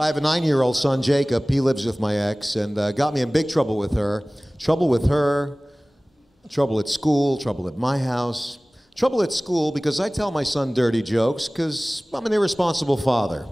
I have a nine-year-old son, Jacob. He lives with my ex and uh, got me in big trouble with her. Trouble with her, trouble at school, trouble at my house. Trouble at school because I tell my son dirty jokes because I'm an irresponsible father.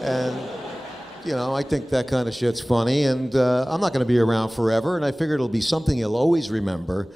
and, you know, I think that kind of shit's funny and uh, I'm not going to be around forever and I figured it'll be something he'll always remember.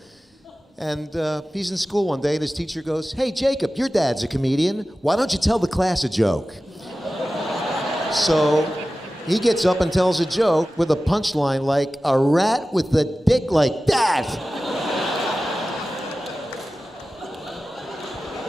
And uh, he's in school one day and his teacher goes, Hey, Jacob, your dad's a comedian. Why don't you tell the class a joke? So he gets up and tells a joke with a punchline like a rat with a dick like that.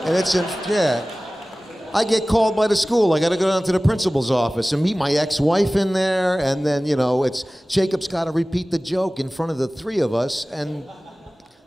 and it's in, yeah. I get called by the school. I got to go down to the principal's office and meet my ex-wife in there, and then you know it's Jacob's got to repeat the joke in front of the three of us, and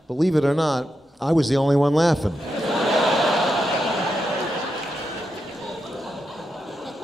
believe it or not, I was the only one laughing.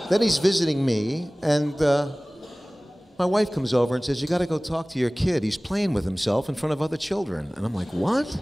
Then he's visiting me, and uh, my wife comes over and says, You got to go talk to your kid. He's playing with himself in front of other children. And I'm like, What?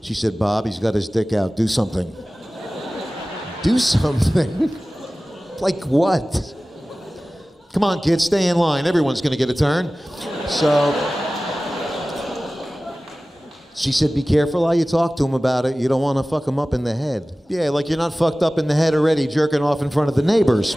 She said, Bob, he's got his dick out. Do something. Do something? like what? Come on, kids, stay in line. Everyone's going to get a turn. So she said, Be careful how you talk to him about it. You don't want to fuck him up in the head. Yeah, like you're not fucked up in the head already, jerking off in front of the neighbors.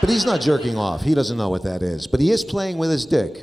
but he's not jerking off. He doesn't know what that is. But he is playing with his dick,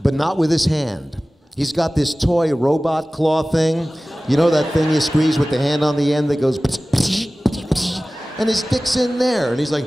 but not with his hand. He's got this toy robot claw thing. You know that thing you squeeze with the hand on the end that goes, and his dick's in there. And he's like,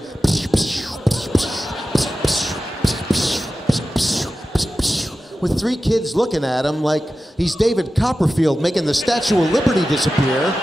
with three kids looking at him like he's David Copperfield making the Statue of Liberty disappear.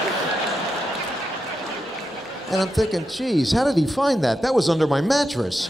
And I'm thinking, geez, how did he find that? That was under my mattress.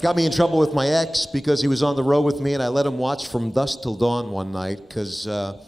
Got me in trouble with my ex because he was on the road with me and I let him watch From Dusk Till Dawn one night because uh,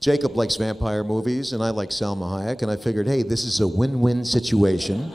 Jacob likes vampire movies and I like Salma Hayek and I figured, hey, this is a win-win situation.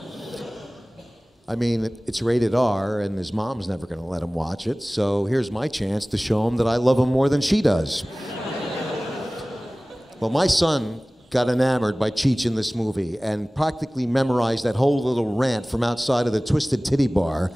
I mean, it's rated R, and his mom's never going to let him watch it. So here's my chance to show him that I love him more than she does. well, my son got enamored by Cheech in this movie and practically memorized that whole little rant from outside of the Twisted Titty Bar.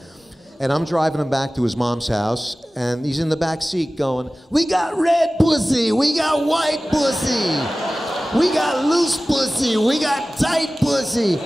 And I'm driving him back to his mom's house, and he's in the back seat going, We got red pussy, we got white pussy, we got loose pussy, we got tight pussy.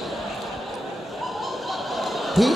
He,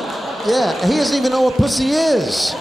yeah, he doesn't even know what pussy is.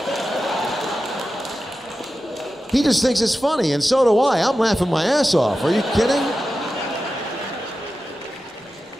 He just thinks it's funny, and so do I. I'm laughing my ass off. Are you kidding?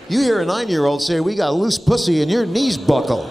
You hear a nine year old say, We got loose pussy, and your knees buckle.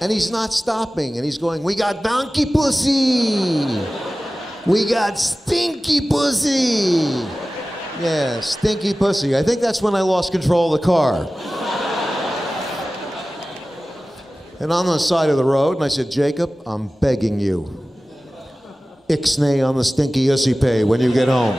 And he's not stopping, and he's going, We got donkey pussy. We got stinky pussy. Yeah, stinky pussy. I think that's when I lost control of the car. And on the side of the road, and I said, Jacob, I'm begging you. Ixnay on the stinky ussy pay when you get home.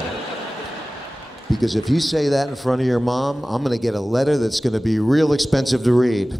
Because if you say that in front of your mom, I'm going to get a letter that's going to be real expensive to read.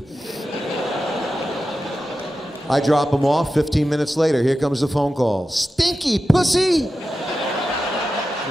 I drop him off. 15 minutes later, here comes the phone call. Stinky pussy!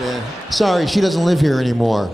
Yeah. Sorry, she doesn't live here anymore.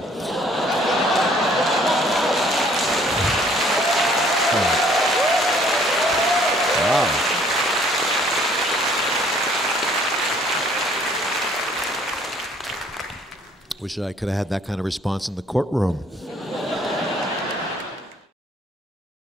Wish I could have had that kind of response in the courtroom.